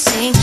sing